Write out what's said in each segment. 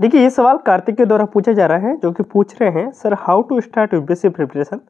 देखिए, ये सवाल कार्तिक के द्वारा पूछा जा रहा है, जो कि पूछ रहे हैं, sir how to start UPSC preparation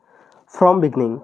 from beginning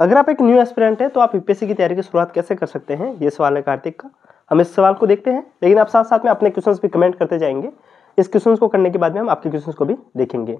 अगर आप एक न्यू एस्पिरेंट है तो आप यूपीएससी की तैयारी की शुरुआत कैसे कर सकते हैं? ये सवाल है कार्तिक का। हम इस सवाल को देखते हैं, लेकिन आप साथ साथ में अपने क्वेश्चंस भी कमेंट करते जाएँगे। इस क्वेश्चंस को करने के बाद में हम आपके क्वेश्चंस को भी देखेंगे।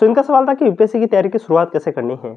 सो इनका सवाल था कि यूपीएससी की तैयारी की शुरुआत कैसे करनी है।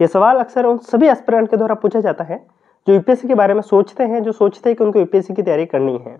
ये सवाल अक्सर उन सभी एस्पिरेंट के द्वारा पूछा जाता है, जो यूपीएससी के बारे में सोचते हैं, जो सोचते हैं कि उनको यूपीएससी की तैयारी करनी है।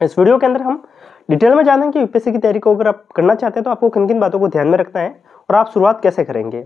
इस वीडियो के अंदर हम डिटेल में जानेंगे यूपीएससी की तैयारी को अगर आप करना चाहते हैं तो आपको किन किन बातों को ध्यान में रखना है और आप शुरुआत कैसे करेंगे।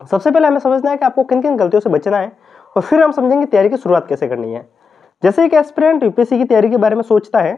सबसे पहले हमें समझना है कि आपको किन किन गलतियों से बचना है और फिर हम समझेंगे तैयारी की शुरुआत कैसे करनी है। जैसे एक एस्पिरेंट यूपीएससी की तैयारी के बारे में सोचता है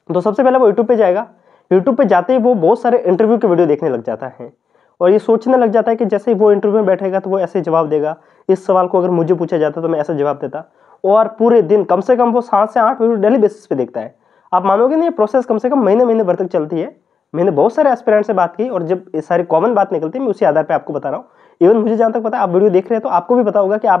तो सबसे पहले वो यूट्यूब पे जाएगा। यूट्यूब पे जाते ही वो बहुत सारे इंटरव्यू के वीडियो देखने लग जाता है और ये सोचने लग जाता है कि जैसे ही वो इंटरव्यू में बैठेगा तो वो ऐसे जवाब देगा। इस सवाल को अगर मुझे पूछा जाता तो मैं ऐसा जवाब देता और पूरे दिन कम से कम वो सात से आठ वीडियो डेली बेसिस पे देखता है। आप मानोगे ना ये प्रोसेस कम से कम महीने महीने भर तक चलती है। मैंने बहुत सारे एस्पिरेंट से बात की और जब ये सारी कॉमन बात निकलती है, मैं उसी आधार पर आपको बता रहा हूँ। इवन मुझे जहाँ तक पता है, आप वीडियो देख रहे हैं तो आपको भी पता होगा कि आप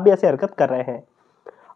भी ऐसी हरकत कर रहे हैं।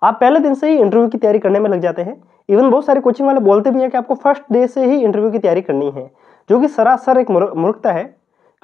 आप पहले दिन से ही इंटरव्यू की तैयारी करने में लग जाते हैं। इवन बहुत सारे कोचिंग वाले बोलते भी हैं कि आपको फ़र्स्ट डे से ही इंटरव्यू की तैयारी करनी है, जो कि सरासर एक मूर्खता है।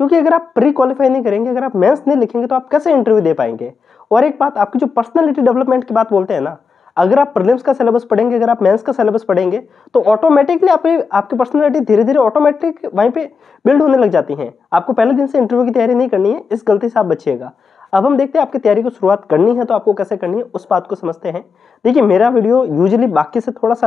क्योंकि अगर आप प्री क्वालिफाई नहीं करेंगे, अगर आप मेंस नहीं लिखेंगे तो आप कैसे इंटरव्यू दे पाएँगे? और एक बात, आपकी जो पर्सनैलिटी डेवलपमेंट की बात बोलते हैं ना अगर आप प्रीलिम्स का सिलेबस पढ़ेंगे, अगर आप मेंस का सिलेबस पढ़ेंगे तो ऑटोमेटिकली आप आपकी पर्सनैलिटी धीरे धीरे ऑटोमेटिक वहीं पे बिल्ड होने लग जाती हैं। आपको पहले दिन से इंटरव्यू की तैयारी नहीं करनी है, इस गलती से आप बचिएगा। अब हम देखते हैं आपकी तैयारी को शुरुआत करनी है तो आपको कैसे करनी है, उस बात को समझते हैं। देखिए, मेरा वीडियो यूजुअली बाकी से थोड़ा सा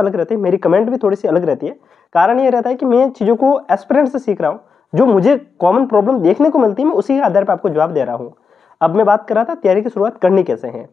अलग रहता है, मेरी कमेंट भी थोड़ी सी अलग रहती है। कारण ये रहता है कि मैं चीज़ों को एस्पिरेंट से सीख रहा हूँ, जो मुझे कॉमन प्रॉब्लम देखने को मिलती है, मैं उसी के आधार पर आपको जवाब दे रहा हूँ। अब मैं बात कर रहा था तैयारी की शुरुआत करनी कैसे है।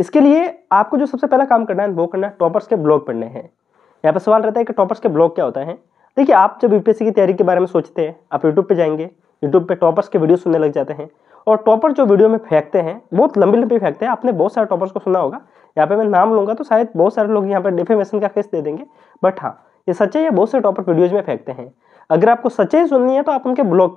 इसके लिए आपको जो सबसे पहला काम करना है, वो करना है टॉपर्स के ब्लॉग पढ़ने हैं। यहाँ पर सवाल रहता है कि टॉपर्स के ब्लॉग क्या होता है? देखिए, आप जब यूपीएससी की तैयारी के बारे में सोचते हैं, आप यूट्यूब पे जाएँगे यूट्यूब पे टॉपर्स के वीडियो सुनने लग जाते हैं और टॉपर जो वीडियो में फेंकते हैं, बहुत लंबी लंबी फेंकते हैं, आपने बहुत सारे टॉपर्स को सुना होगा। यहाँ पे मैं नाम लूँगा तो शायद बहुत सारे लोग यहाँ पर डिफेमेशन का केस दे देंगे बट हाँ ये सच्चाई है बहुत सारे टॉपर वीडियोज़ में फेंकते हैं। अगर आपको सच्चाई सुननी है तो आप उनके ब्लॉग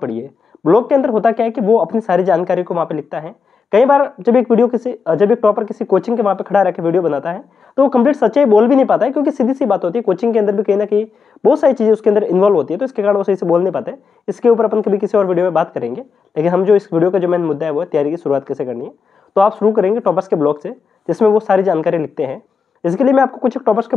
पढ़िए। ब्लॉग के अंदर होता क्या है कि वो अपनी सारी जानकारी को वहाँ पे लिखता है कई बार जब एक वीडियो किसी, जब एक टॉपर किसी कोचिंग के वहाँ पे खड़ा रह वीडियो बनाता है तो वो कंप्लीट सच्चाई बोल भी नहीं पाता है, क्योंकि सीधी सी बात होती है कोचिंग के अंदर भी कहीं ना कहीं बहुत सारी चीज़ें उसके अंदर इन्वॉल्व होती है तो इसके कारण वो सही से बोल नहीं पाते। इसके ऊपर अपन कभी किसी और वीडियो में बात करेंगे, लेकिन हम जो इस वीडियो का जो मेन मुद्दा है, वो तैयारी की शुरुआत कैसे करनी है। तो आप शुरू करेंगे टॉपर्स के ब्लॉग से, जिसमें वो सारी जानकारी लिखते हैं। इसके लिए मैं आपको कुछ टॉपर्स के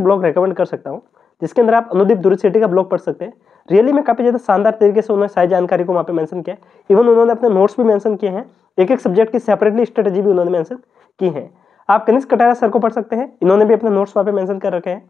ब्लॉग रिकमेंड कर सकता हूँ, जिसके अंदर आप अनुदीप दुरुसेटी का ब्लॉग पढ़ सकते हैं रियली में काफ़ी ज़्यादा शानदार तरीके से उन्होंने सारी जानकारी को वहाँ पे मेंशन किया इवन उन्होंने अपने नोट्स भी मेंशन किए हैं। एक एक सब्जेक्ट की सेपरेटली स्ट्रेटेजी भी उन्होंने मेंशन की है। आप कनिष्क कटारा सर को पढ़ सकते हैं। इन्होंने भी अपने नोट्स वहाँ पे मेंशन कर रखे हैं।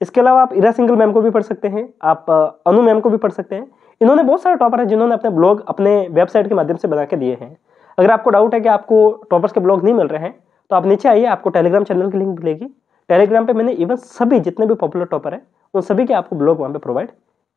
इसके अलावा आप इरा सिंगल मैम को भी पढ़ सकते हैं। आप अनु मैम को भी पढ़ सकते हैं। इन्होंने बहुत सारे टॉपर हैं जिन्होंने अपने ब्लॉग अपने वेबसाइट के माध्यम से बना के दिए हैं। अगर आपको डाउट है कि आपको टॉपर्स के ब्लॉग नहीं मिल रहे हैं तो आप नीचे आइए, आपको टेलीग्राम चैनल की लिंक मिलेगी। टेलीग्राम पे मैंने इवन सभी जितने भी पॉपुलर टॉपर हैं, उन सभी के आपको ब्लॉग वहाँ पे प्रोवाइड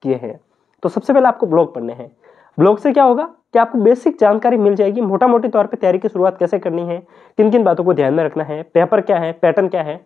किए हैं। तो सबसे पहले आपको ब्लॉग पढ़ने हैं। ब्लॉग से क्या होगा कि आपको बेसिक जानकारी मिल जाएगी मोटा मोटी तौर पर तैयारी की शुरुआत कैसे करनी है किन किन बातों को ध्यान में रखना है, पेपर क्या है, पैटर्न क्या है।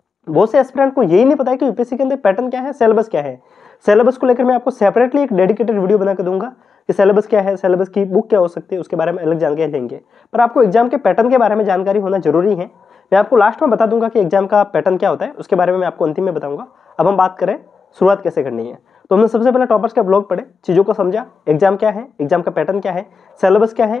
बहुत से एस्पिरेंट को यही नहीं पता है कि यूपीएससी के अंदर पैटर्न क्या है सिलेबस क्या है। सिलेबस को लेकर मैं आपको सेपरेटली एक डेडिकेटेड वीडियो बना के दूँगा कि सिलेबस क्या है सिलेबस की बुक क्या हो सकती है, उसके बारे में अलग जानकारी लेंगे पर आपको एग्ज़ाम के पैटर्न के बारे में जानकारी होना ज़रूरी है। मैं आपको लास्ट में बता दूँगा कि एग्ज़ाम का पैटर्न क्या होता है, उसके बारे में मैं आपको अंतिम में बताऊँगा। अब हम बात करें, शुरुआत कैसे करनी है। तो हमने सबसे पहले टॉपर्स का ब्लॉग पढ़े, चीज़ों को समझा एग्ज़ाम क्या है एग्ज़ाम का पैटर्न क्या है सिलेबस क्या है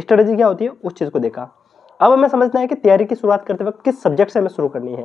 स्ट्रेटेजी क्या होती है, उस चीज़ को देखा। अब हमें समझना है कि तैयारी की शुरुआत करते वक्त किस सब्जेक्ट से हमें शुरू करनी है।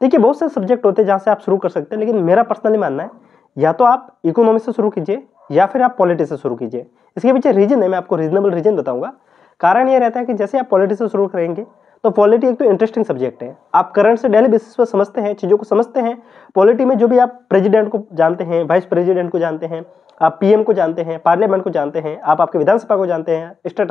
देखिए, बहुत से सब्जेक्ट होते हैं जहाँ से आप शुरू कर सकते हैं, लेकिन मेरा पर्सनली मानना है, या तो आप इकोनॉमिक्स से शुरू कीजिए, या फिर आप पॉलिटिक्स से शुरू कीजिए। इसके पीछे रीजन है, मैं आपको रीजनेबल रीजन बताऊँगा। कारण ये रहता है कि जैसे आप पॉलिटिक्स से शुरू करेंगे तो पॉलिटी एक तो इंटरेस्टिंग सब्जेक्ट है। आप करंट से डेली बेसिस पर समझते हैं, चीज़ों को समझते हैं पॉलिटी में जो भी आप प्रेसिडेंट को जानते हैं वाइस प्रेसिडेंट को जानते हैं, आप पीएम को जानते हैं पार्लियामेंट को जानते हैं, आप आपके विधानसभा को जानते हैं स्टेट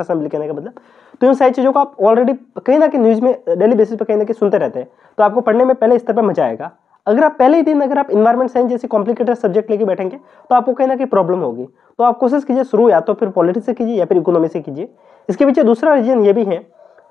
असेंबली कहने का मतलब तो इन सारी चीज़ों को आप ऑलरेडी कहीं ना कहीं न्यूज़ में डेली बेसिस पर कहीं ना कहीं सुनते रहते हैं। तो आपको पढ़ने में पहले स्तर पर मज़ा आएगा। अगर आप पहले ही दिन अगर आप इन्वायरमेंट साइंस जैसे कॉम्प्लिकेटेड सब्जेक्ट लेके बैठेंगे तो आपको कहीं ना कहीं प्रॉब्लम होगी। तो आप कोशिश कीजिए शुरू या तो फिर पॉलिटिक्स से कीजिए या फिर इकोनॉमी से कीजिए। इसके पीछे दूसरा रीजन ये भी है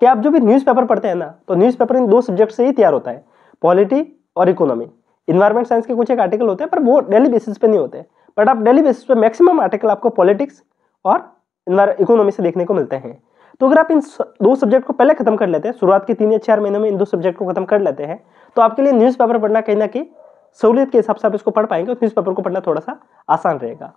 कि आप जो भी न्यूज़पेपर पढ़ते हैं ना तो न्यूज़पेपर इन दो सब्जेक्ट से ही तैयार होता है पॉलिटी और इकोनॉमी इन्वायरमेंट साइंस के कुछ एक आर्टिकल होते हैं, पर वो डेली बेसिस पे नहीं होते। बट आप डेली बेसिस पे मैक्सिमम आर्टिकल आपको पॉलिटिक्स और इकोनॉमी से देखने को मिलते हैं। तो अगर आप इन दो सब्जेक्ट को पहले खत्म कर लेते हैं, शुरुआत के तीन या चार महीनों में इन दो सब्जेक्ट को खत्म कर लेते हैं तो आपके लिए न्यूज़पेपर पढ़ना कहीं ना कहीं सहूलियत के हिसाब से आप इसको पढ़ पाएँगे और न्यूज़ पेपर को पढ़ना थोड़ा सा आसान रहेगा।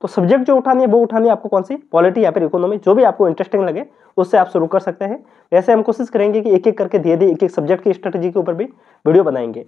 तो सब्जेक्ट जो उठानी है, वो उठानी है आपको कौन सी? पॉलिटी या फिर इकोनॉमी जो भी आपको इंटरेस्टिंग लगे, उससे आप शुरू कर सकते हैं। वैसे हम कोशिश करेंगे कि एक एक करके धीरे धीरे एक एक सब्जेक्ट की स्ट्रेटेजी के ऊपर भी वीडियो बनाएँगे।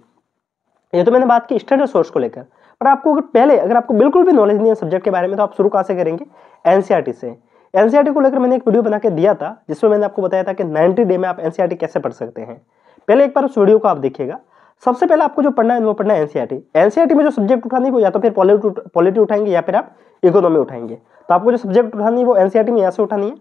ये तो मैंने बात की स्टडी सोर्स को लेकर। पर आपको अगर पहले, अगर आपको बिल्कुल भी नॉलेज नहीं है सब्जेक्ट के बारे में तो आप शुरू कहाँ से करेंगे? एनसीआरटी से। एनसीआरटी को लेकर मैंने एक वीडियो बना के दिया था, जिसमें मैंने आपको बताया था कि 90 डे में आप एनसीआरटी कैसे पढ़ सकते हैं। पहले एक बार उस वीडियो को आप देखिएगा। सबसे पहले आपको जो पढ़ना है, वो पढ़ना है एनसीआरटी एनसीआरटी में जो सब्जेक्ट उठानी वो या तो फिर पॉलिटी उठाएँगे, या फिर आप इकोनॉमी उठाएँगे। तो आपको जो सब्जेक्ट उठानी है, वो एनसीआरटी में यहाँ से उठानी है।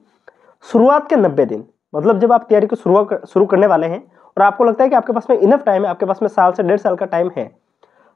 शुरुआत के नब्बे दिन मतलब जब आप तैयारी को शुरुआत शुरू करने वाले हैं, और आपको लगता है कि आपके पास में इनफ टाइम है, आपके पास में साल से डेढ़ साल का टाइम है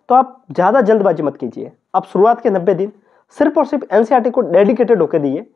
तो आप ज़्यादा जल्दबाजी मत कीजिए। आप शुरुआत के नब्बे दिन, सिर्फ़ और सिर्फ़ एनसीआरटी को डेडिकेटेड होकर दिए।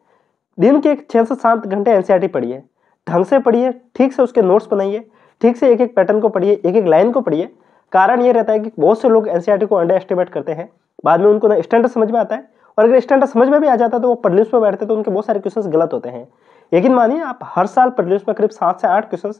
दिन के छः से सात घंटे एनसीआरटी पढ़िए। ढंग से पढ़िए, ठीक से उसके नोट्स बनाइए। ठीक से एक एक पैटर्न को पढ़िए एक एक लाइन को पढ़िए। कारण ये रहता है कि बहुत से लोग एनसीआरटी को अंडर एस्टिमेट करते हैं। बाद में उनको ना स्टैंडर्ड समझ में आता है और अगर स्टैंडर्ड समझ में भी आ जाता है तो वो प्रलिम्स में बैठते तो उनके बहुत सारे क्वेश्चन गलत होते हैं। लेकिन मानिए आप हर साल प्रलिम्स में करीब सात से आठ क्वेश्चन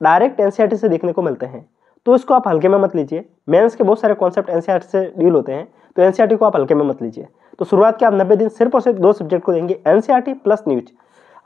डायरेक्ट एनसीआरटी से देखने को मिलते हैं। तो इसको आप हल्के में मत लीजिए। मेंस के बहुत सारे कॉन्सेप्ट एनसीआरटी से डील होते हैं। तो एनसीआरटी को आप हल्के में मत लीजिए। तो शुरुआत के आप नब्बे दिन सिर्फ़ और सिर्फ़ दो सब्जेक्ट को देंगे एनसीआरटी प्लस न्यूज़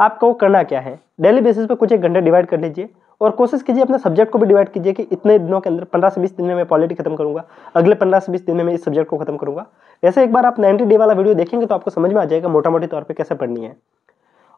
आपको करना क्या है? डेली बेसिस पे कुछ एक घंटे डिवाइड कर लीजिए। और कोशिश कीजिए अपने सब्जेक्ट को भी डिवाइड कीजिए कि इतने दिनों के अंदर पंद्रह से बीस दिन में मैं पॉलिटी खत्म करूँगा, अगले पंद्रह से बीस दिन में मैं इस सब्जेक्ट को खत्म करूँगा। ऐसे एक बार आप नाइन्टी डे वाला वीडियो देखेंगे तो आपको समझ में आ जाएगा मोटा मोटी तौर पर कैसे पढ़नी है।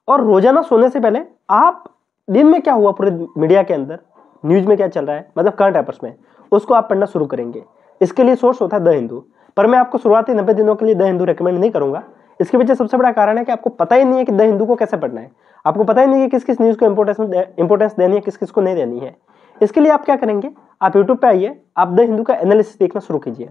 और रोज़ाना सोने से पहले आप दिन में क्या हुआ पूरे मीडिया के अंदर न्यूज़ में क्या चल रहा है मतलब करंट अफेयर्स में, उसको आप पढ़ना शुरू करेंगे। इसके लिए सोर्स होता है द हिंदू, पर मैं आपको शुरुआती नब्बे दिनों के लिए द हिंदू रिकमेंड नहीं करूँगा। इसके पीछे सबसे बड़ा कारण है कि आपको पता ही नहीं है कि द हिंदू को कैसे पढ़ना है। आपको पता ही नहीं है किस किस न्यूज़ को इंपोर्टेंस इंपोर्टेंस देनी है किस किस को नहीं देनी है। इसके लिए आप क्या करेंगे? आप यूट्यूब पे आइए, आप द हिंदू का एनालिसिस देखना शुरू कीजिए।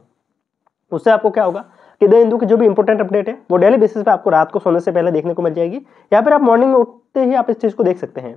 उससे आपको क्या होगा कि द हिंदू की जो भी इंपॉर्टेंट अपडेट है, वो डेली बेसिस पे आपको रात को सोने से पहले देखने को मिल जाएगी, या फिर आप मॉर्निंग में उठते ही आप इस चीज़ को देख सकते हैं।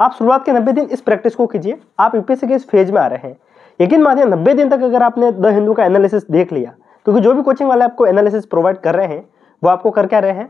आप शुरुआत के नब्बे दिन इस प्रैक्टिस को कीजिए। आप यूपीएससी के इस फ़ेज़ में आ रहे हैं। यकीन मानिए, नब्बे दिन तक अगर आपने द हिंदू का एनालिसिस देख लिया, क्योंकि जो भी कोचिंग वाले आपको एनालिसिस प्रोवाइड कर रहे हैं वो आपको कर क्या रहे हैं?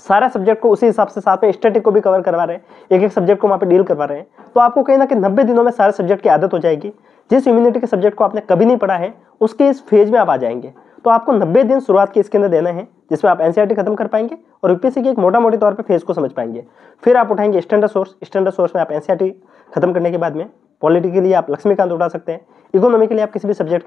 सारा सब्जेक्ट को उसी हिसाब से साथ में स्टेटिक को भी कवर करवा रहे हैं। एक एक सब्जेक्ट को वहाँ पे डील करवा रहे हैं। तो आपको कहीं ना कहीं नब्बे दिनों में सारे सब्जेक्ट की आदत हो जाएगी। जिस इम्यूनिटी के सब्जेक्ट को आपने कभी नहीं पढ़ा है, उसके इस फ़ेज़ में आप आ जाएँगे। तो आपको नब्बे दिन शुरुआत के इसके अंदर देना है, जिसमें आप एनसीआरटी खत्म कर पाएँगे और यूपीएससी के एक मोटा मोटी तौर पर फ़ेज़ को समझ पाएँगे। फिर आप उठाएँगे स्टैंडर्ड सोर्स स्टैंडर्ड सोर्स में आप एनसीआरटी खत्म करने के बाद में पॉलिटी के लिए आप लक्ष्मीकांत उठा सकते हैं। इकोनॉमी के लिए आप किसी भी सब्जेक्ट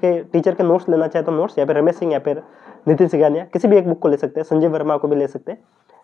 के टीचर के नोट्स लेना चाहे तो नोट्स, या फिर रमेश सिंह, या फिर नितिन सिगानिया, किसी भी एक बुक को ले सकते हैं, संजय वर्मा को भी ले सकते हैं।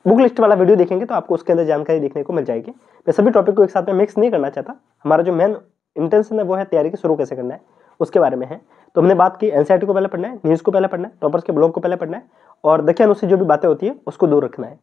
बुक लिस्ट वाला वीडियो देखेंगे तो आपको उसके अंदर जानकारी देखने को मिल जाएगी। मैं सभी टॉपिक को एक साथ में मिक्स नहीं करना चाहता। हमारा जो मेन इंटेंशन है वो है तैयारी की शुरू कैसे करना है, उसके बारे में है। तो हमने बात की एनसीआरटी को पहले पढ़ना है न्यूज़ को पहले पढ़ना है टॉपर्स के ब्लॉग को पहले पढ़ना है, और देखिए अनुसार जो भी बातें होती है, उसको दूर रखना है।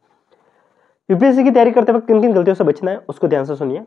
यूपीएससी की तैयारी करते वक्त किन किन गलतियों से बचना है, उसको ध्यान से सुनिए।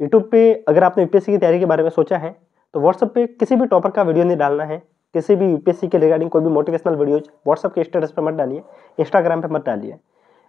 यूट्यूब पे अगर आपने यूपीएससी की तैयारी के बारे में सोचा है तो व्हाट्सअप पे किसी भी टॉपर का वीडियो नहीं डालना है। किसी भी यूपीएससी के रिगार्डिंग कोई भी मोटिवेशनल वीडियोज़ व्हाट्सअप के स्टेटस पर मत डालिए इंस्टाग्राम पर मत डालिए।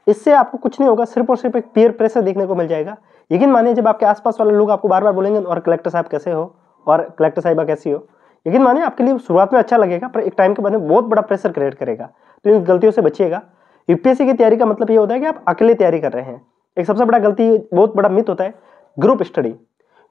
इससे आपको कुछ नहीं होगा, सिर्फ़ और सिर्फ़ एक पीयर प्रेशर देखने को मिल जाएगा। यकीन मानिए, जब आपके आसपास वाले लोग आपको बार बार बोलेंगे, और कलेक्टर साहब कैसे हो? और कलेक्टर साहिबा कैसी हो? लेकिन मानिए, आपके लिए शुरुआत में अच्छा लगेगा, पर एक टाइम के बाद में बहुत बड़ा प्रेशर क्रिएट करेगा। तो इन गलतियों से बचिएगा। यूपीएससी की तैयारी का मतलब ये होता है कि आप अकेले तैयारी कर रहे हैं। एक सबसे बड़ा गलती, बहुत बड़ा मित होता है ग्रुप स्टडी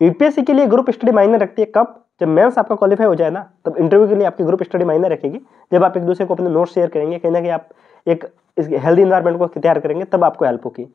यूपीएससी के लिए ग्रुप स्टडी मायने रखती है। कब? जब मेंस आपका क्वालिफाई हो जाए ना, तब इंटरव्यू के लिए आपकी ग्रुप स्टडी मायने रखेगी। जब आप एक दूसरे को अपने नोट्स शेयर करेंगे, कहीं ना कहीं आप एक हेल्दी इन्वायरमेंट को तैयार करेंगे, तब आपको हेल्प होगी।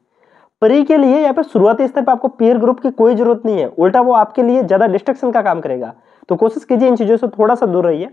परी के लिए या फिर शुरुआती स्तर पर आपको पीयर ग्रुप की कोई ज़रूरत नहीं है। उल्टा वो आपके लिए ज़्यादा डिस्ट्रक्शन का काम करेगा। तो कोशिश कीजिए इन चीज़ों से थोड़ा सा दूर रहिए।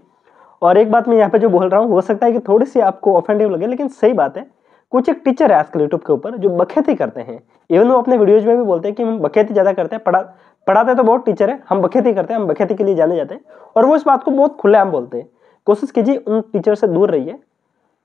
और एक बात मैं यहाँ पर जो बोल रहा हूँ, हो सकता है कि थोड़ी सी आपको ऑफेंडिव लगे, लेकिन सही बात है। कुछ एक टीचर है आजकल यूट्यूब के ऊपर, जो बखेती करते हैं। इवन वो अपने वीडियोज़ में भी बोलते हैं कि हम बखेती ज़्यादा करते हैं, पढ़ा, पढ़ाते तो बहुत टीचर है, हम बखेती करते हैं, हम बखेती के लिए जाने जाते हैं। और वो इस बात को बहुत खुलेआम बोलते हैं। कोशिश कीजिए उन टीचर से दूर रहिए।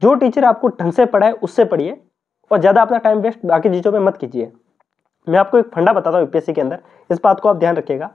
जो टीचर आपको ढंग से पढ़ाए, उससे पढ़िए। और ज़्यादा अपना टाइम वेस्ट बाकी चीज़ों में मत कीजिए। मैं आपको एक फंडा बताता हूँ यूपीएससी के अंदर। इस बात को आप ध्यान रखिएगा।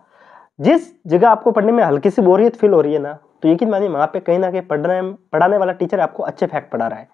जिस जगह आपको पढ़ने में हल्की सी बोरियत फील हो रही है ना तो यकीन मानिए वहाँ पे कहीं ना कहीं पढ़ने, पढ़ाने वाला टीचर आपको अच्छे फैक्ट पढ़ा रहा है।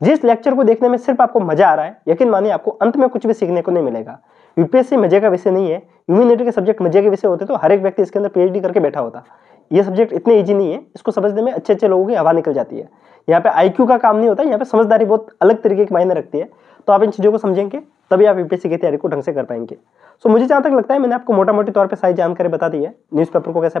जिस लेक्चर को देखने में सिर्फ़ आपको मज़ा आ रहा है, यकीन मानिए आपको अंत में कुछ भी सीखने को नहीं मिलेगा। यूपीएससी मज़े का विषय नहीं है। ह्यूमिनिटी के सब्जेक्ट मज़े के विषय होते तो हर एक व्यक्ति इसके अंदर पीएचडी करके बैठा होता। ये सब्जेक्ट इतने ईजी नहीं है, इसको समझने में अच्छे अच्छे लोगों की हवा निकल जाती है। यहाँ पे आईक्यू का काम नहीं होता, यहाँ पे समझदारी बहुत अलग तरीके की मायने रखती है। तो आप इन चीज़ों को समझेंगे, तभी आप यूपीएससी की तैयारी को ढंग से कर पाएँगे। सो मुझे जहाँ तक लगता है, मैंने आपको मोटा मोटी तौर पर सारी जानकारी बता दी है। न्यूज़पेपर को कैसे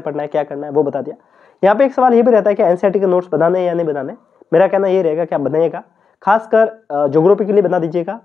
पढ़ना है, क्या करना है, वो बता दिया। यहाँ पे एक सवाल ये भी रहता है कि एनसीआरटी के नोट्स बनाने या नहीं बनाने। मेरा कहना ये रहेगा कि आप बनाइएगा खासकर जोग्राफी के लिए बना दीजिएगा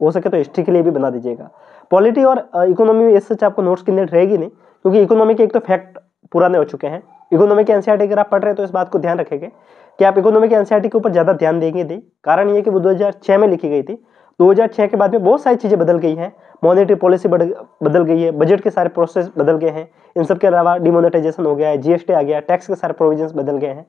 हो सके तो हिस्ट्री के लिए भी बना दीजिएगा। पॉलिटी और इकोनॉमी में सच आपको नोट्स की नीड रहेगी नहीं, क्योंकि इकोनॉमी के एक तो फैक्ट पुराने हो चुके हैं। इकोनॉमी के एनसीआरटी अगर आप पढ़ रहे हैं तो इस बात को ध्यान रखेंगे कि आप इकोनॉमी के एनसीआरटी के ऊपर ज़्यादा ध्यान देंगे नहीं। कारण ये कि वो 2006 में लिखी गई थी। 2006 के बाद में बहुत सारी चीज़ें बदल गई हैं। मॉनेटरी पॉलिसी बदल गई है। बजट के सारे प्रोसेस बदल गए हैं। इन सब के अलावा डिमोनेटाइजेशन हो गया है जीएसटी आ गया टैक्स के सारे प्रोविजंस बदल गए हैं।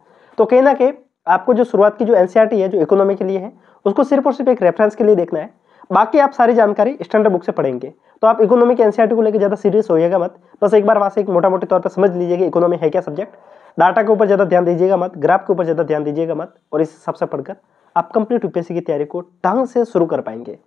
तो कहीं ना कहीं आपको जो शुरुआत की जो एनसीआरटी है, जो इकोनॉमी के लिए है, उसको सिर्फ़ और सिर्फ़ एक रेफरेंस के लिए देखना है। बाकी आप सारी जानकारी स्टैंडर्ड बुक से पढ़ेंगे। तो आप इकोनॉमी के एनसीआरटी को लेकर ज़्यादा सीरियस होइएगा मत। बस एक बार वहाँ से एक मोटा मोटे तौर पर समझ लीजिए कि इकोनॉमी है क्या सब्जेक्ट डाटा के ऊपर ज़्यादा ध्यान दीजिएगा मत ग्राफ के ऊपर ज़्यादा ध्यान दीजिएगा मत और इस हिसाब से पढ़कर आप कंप्लीट यूपीएससी की तैयारी को ढंग से शुरू कर पाएँगे।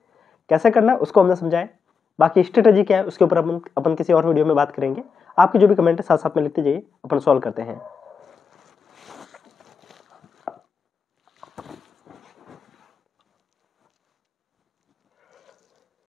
कैसे करना उसको हमने समझाया। बाकी स्ट्रेटेजी क्या है, उसके ऊपर अपन अपन किसी और वीडियो में बात करेंगे। आपकी जो भी कमेंट है साथ साथ में लिखते जाइए, अपन सॉल्व करते हैं।